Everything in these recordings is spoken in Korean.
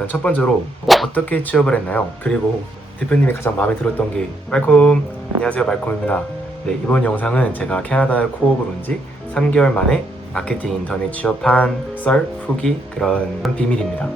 일단 첫 번째로 어떻게 취업을 했나요? 그리고 대표님이 가장 마음에 들었던 게 말콤 안녕하세요 말콤입니다. 네 이번 영상은 제가 캐나다에 코업을 온 지 3개월 만에 마케팅 인턴에 취업한 썰 후기 그런 비밀입니다.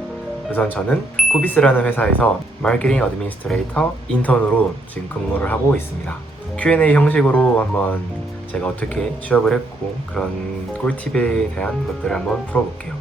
우선 저는 코비스라는 회사에서 마케팅 어드미니스트레이터 인턴으로 지금 근무를 하고 있습니다. Q&A 형식으로 한번 제가 어떻게 취업을 했고 그런 꿀팁에 대한 것들을 한번 풀어볼게요.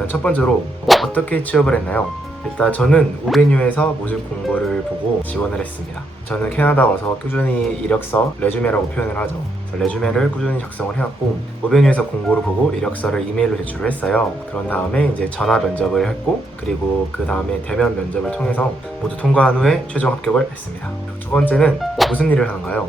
일단 첫 번째로 어떻게 취업을 했나요? 일단 저는 오베뉴에서 모집 공고를 보고 지원을 했습니다. 저는 캐나다 와서 꾸준히 이력서, 레주메라고 표현을 하죠. 레주메를 꾸준히 작성을 해왔고 오베뉴에서 공고를 보고 이력서를 이메일로 제출을 했어요. 그런 다음에 이제 전화 면접을 했고 그리고 그 다음에 대면 면접을 통해서 모두 통과한 후에 최종 합격을 했습니다. 두 번째는 무슨 일을 하는가요?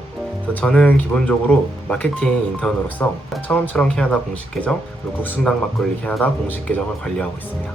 저는 기본적으로 마케팅 인턴으로서 처음처럼 캐나다 공식 계정 그리고 국순당 막걸리 캐나다 공식 계정을 관리하고 있습니다.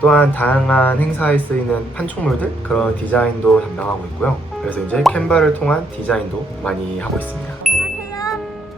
또한 다양한 행사에 쓰이는 판촉물들 그런 디자인도 담당하고 있고요. 그래서 이제 캔바를 통한 디자인도 많이 하고 있습니다.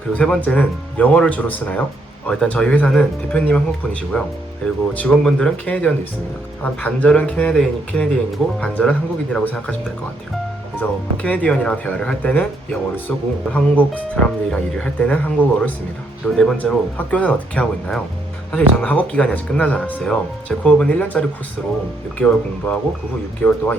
그리고 세 번째는 영어를 주로 쓰나요? 어, 일단 저희 회사는 대표님은 한국 분이시고요. 그리고 직원분들은 캐네디언도 있습니다. 한 반절은 캐네디언이, 캐네디언이고 반절은 한국인이라고 생각하시면 될 것 같아요. 그래서 캐네디언이랑 대화를 할 때는 영어를 쓰고 한국 사람들이랑 일을 할 때는 한국어를 씁니다. 그리고 네 번째로 학교는 어떻게 하고 있나요? 사실 저는 학업 기간이 아직 끝나지 않았어요. 제 코업은 1년짜리 코스로 6개월 공부하고 그 후 6개월 동안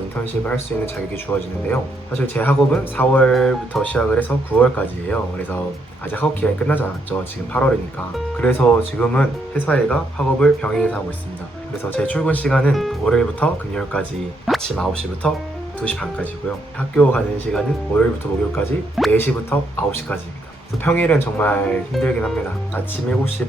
인턴십을 할 수 있는 자격이 주어지는데요. 사실 제 학업은 4월부터 시작을 해서 9월까지예요. 그래서 아직 학업 기간이 끝나지 않았죠. 지금 8월이니까. 그래서 지금은 회사 일과 학업을 병행해서 하고 있습니다. 그래서 제 출근 시간은 월요일부터 금요일까지 아침 9시부터 2시 반까지고요. 학교 가는 시간은 월요일부터 목요일까지 4시부터 9시까지입니다. 그래서 평일은 정말 힘들긴 합니다. 아침 7시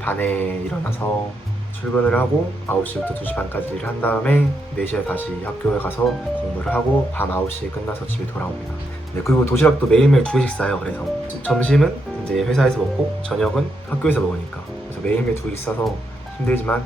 반에 일어나서 출근을 하고 9시부터 2시 반까지 일을 한 다음에 4시에 다시 학교에 가서 공부를 하고 밤 9시에 끝나서 집에 돌아옵니다. 네, 그리고 도시락도 매일매일 두 개씩 싸요. 그래서 점심은 이제 회사에서 먹고 저녁은 학교에서 먹으니까 그래서 매일매일 두 개씩 싸서 힘들지만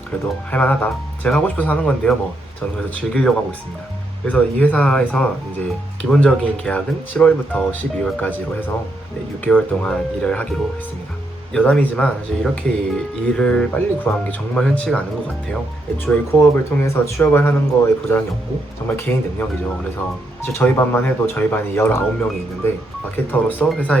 그래도 할만하다. 제가 하고 싶어서 하는 건데요. 뭐 저는 그래서 즐기려고 하고 있습니다. 그래서 이 회사에서 이제 기본적인 계약은 7월부터 12월까지로 해서 네, 6개월 동안 일을 하기로 했습니다. 여담이지만 사실 이렇게 일을 빨리 구한 게 정말 흔치가 않은 것 같아요. 애초에 코업을 통해서 취업을 하는 거에 보장이 없고 정말 개인 능력이죠. 그래서 사실 저희 반만 해도 저희 반이 19명이 있는데 마케터로서 회사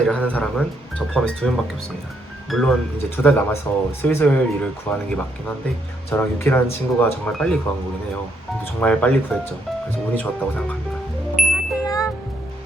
일을 하는 사람은 저 포함해서 두 명밖에 없습니다. 물론 이제 두 달 남아서 슬슬 일을 구하는 게 맞긴 한데 저랑 유키라는 친구가 정말 빨리 구한 거긴 해요. 정말 빨리 구했죠. 그래서 운이 좋았다고 생각합니다.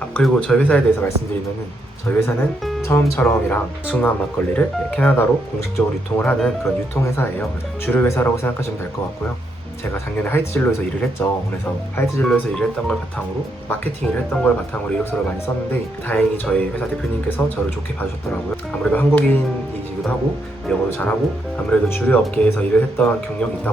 아, 그리고 저희 회사에 대해서 말씀드리면은 저희 회사는 처음처럼이랑 순한 막걸리를 캐나다로 공식적으로 유통을 하는 그런 유통회사예요. 주류 회사라고 생각하시면 될 것 같고요. 제가 작년에 하이트 진로에서 일을 했죠. 그래서 하이트 진로에서 일을 했던 걸 바탕으로 마케팅 일을 했던 걸 바탕으로 이력서를 많이 썼는데 다행히 저희 회사 대표님께서 저를 좋게 봐주셨더라고요. 아무래도 한국인이기도 하고 영어도 잘하고 아무래도 주류 업계에서 일을 했던 경력이 있다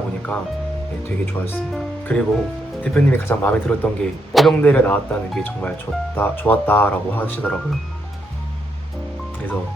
보니까 네, 되게 좋았습니다. 그리고 대표님이 가장 마음에 들었던 게 해병대를 나왔다는 게 정말 좋다, 좋았다라고 하시더라고요. 그래서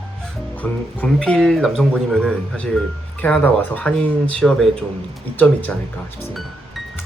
군, 군필 남성분이면은 사실 캐나다 와서 한인 취업에 좀 이점이 있지 않을까 싶습니다.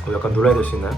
어, 약간 논란이 될 수 있나요?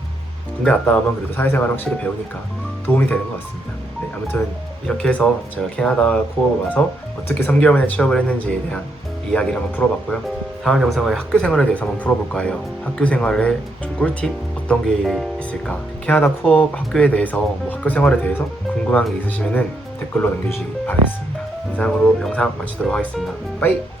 군대 갔다 오면 그래도 사회생활 확실히 배우니까 도움이 되는 것 같습니다. 네, 아무튼 이렇게 해서 제가 캐나다 코어 와서 어떻게 3개월 만에 취업을 했는지에 대한 이야기를 한번 풀어봤고요. 다음 영상은 학교 생활에 대해서 한번 풀어볼까 해요. 학교 생활에 좀 꿀팁 어떤 게 있을까? 캐나다 코어 학교에 대해서 뭐 학교 생활에 대해서 궁금한 게 있으시면은 댓글로 남겨주시기 바라겠습니다. 이상으로 영상 마치도록 하겠습니다. 빠이!